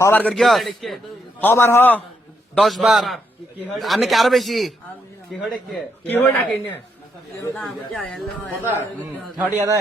হবার কর হবার হ দশ বার আনে কি আরও বেশি কি হয় নে হটিয়া দে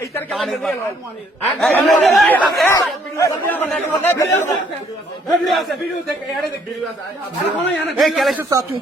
হটিয়া দে কে হইছে জানে হটিয়া দে আমরা সে দে না এ ভিডিও কো এ তুই আর কেলেছি দিগো এই কেলেছি সা তুই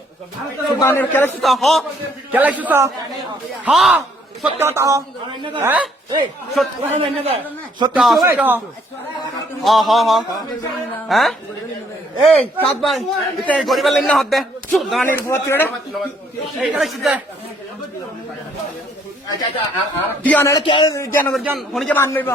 সুদানের কেলেছি সা হ কেলেছি সা হ সত্য কথা হ্যাঁ সত্য সত্য সত্য হ। হ হ হ্যাঁ এই সাত ভাই এটা গরিবের লাইন না হাত দে সুদানের ফুয়া তুই রে এই কেলেছি দে তুই আনালে কে জ্ঞান করজন শুনিকে মান লইব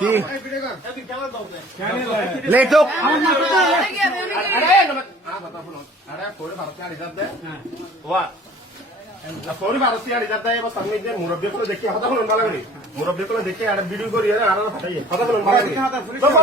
কি লেট হোক সৌরি ভারতীয় আড়ি যাতে এবার সামনে যে মুরব্বী করে দেখি হতা শুনুন ভালো করে মুরব্বী করে দেখি আর ভিডিও করি আর আর হতা শুনুন ভালো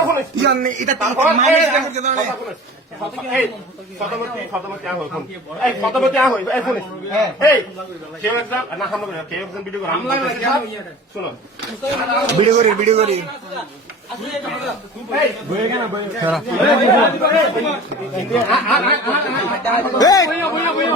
করে এটা তারপর ভিডিও ভিডিও করি ভিডিও করি।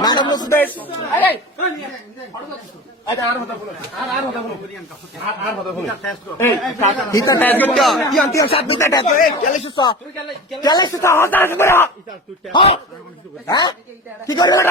ম্যাডাম আচ্ছা হ্যাঁ কি করবে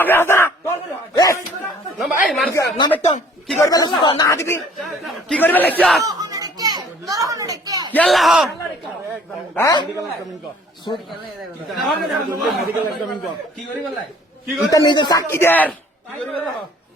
নাম্বার কি করবে না দিবি কি করবে লেকচার ইয়াল্লা হ হ্যাঁ ইতা নিজে সাক্ষী দের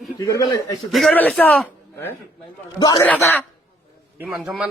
কি করবে কি করবে লেকচার দর ধরে হাসা ইমান সম্মান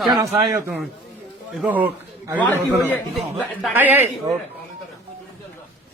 কেন চাই তুমি? এগো হোক। কি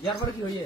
ইয়ার পরে কি হইয়ে?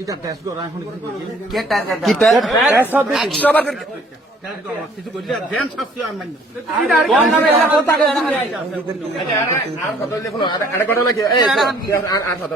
এটা টেস্ট করো এখন কিছু করলে কি একশো বার করে কিছু করলে জ্ঞান শাস্তি আমি মান্য আর কথা দেখুন আর আর কথা নাকি আর আর কথা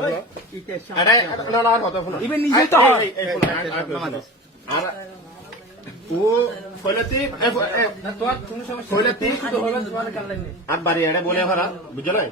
আরে আর হয়। আর- আর কথা আর ও আর বাড়ি এড়ে বলে ভরা বুঝছ না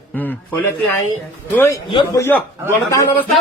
ফয়লাতি আই তুই ইয়র বইয়া দোয়ানা অবস্থা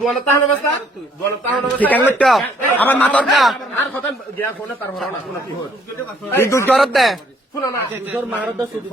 দোয়ানা অবস্থা দোয়ানা অবস্থা ঠিক আছে আমার মাতর না আর কথা গিয়া ফোনে তার হয় জরত দে শোনা না তোর মারদ শুধু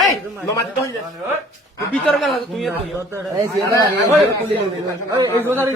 এই নমাজ তো হই ভিতর গেল তুই ইয়র বইয়া এই এই রে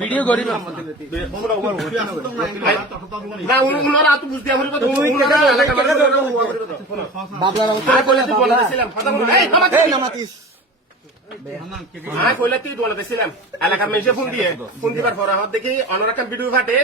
ভিডিও করিবা না উন উনারা বুঝতে আমরি তো উনারা মানে কইলে তুই বলে দিছিলাম কথা এই এই নামাতিস আয় কইলে তুই বলে দিছিলাম এলাকার মেশে ফোন দিয়ে ফোন দিবার পর হাত দেখি অনরা ভিডিও ফাটে।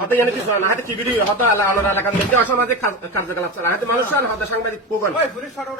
হতে জানি কিছু না। হাতে কি ভিডিও? হতে অনরা এলাকার মেশে অসামাজিক কার্যকলাপ চালা হাতে মানুষ আর হতে সাংবাদিক পোগল।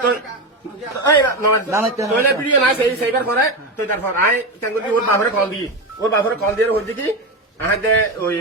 তো এই নামাজ কইলে ভিডিও না সেই সেইবার পরে তুই তারপর আয় কেঙ্গুলি ওর বাবরে কল দি ওর বাবরে কল দিয়ে হই দেখি আহাতে ওই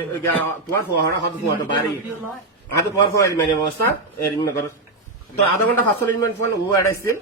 তোমার ফোয়া হত ফোয়া তো বাড়ি। আহাতে তোমার ফোয়া মানে অবস্থা এর কর। তো আধা ঘণ্টা মিনিট ফোন ও এড়াইছিল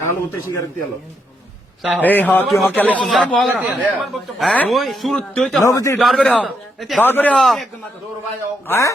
এখন উত্তর স্বীকার দিতে হলো এই হ তুই হ কেলে হ্যাঁ। তো নবজি ডর করে হ ডর করে হ হ্যাঁ?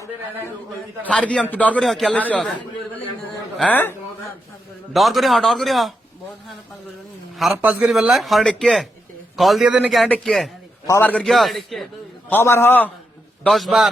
ছাড়ি দিয়াম তুই ডর করে হ কেলে হ্যাঁ? ডর করে হ ডর করে হ হার পাস করি বললাই হর ডেকে। কল দিয়ে দেনে কেন ডেকে। হবার কর হবার হ দশ বার।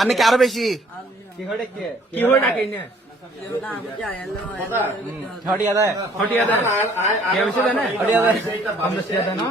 আনে কি আরও বেশি। কি হয় ডাকে? দে দে কে হটিয়া দে আমরা সে দে না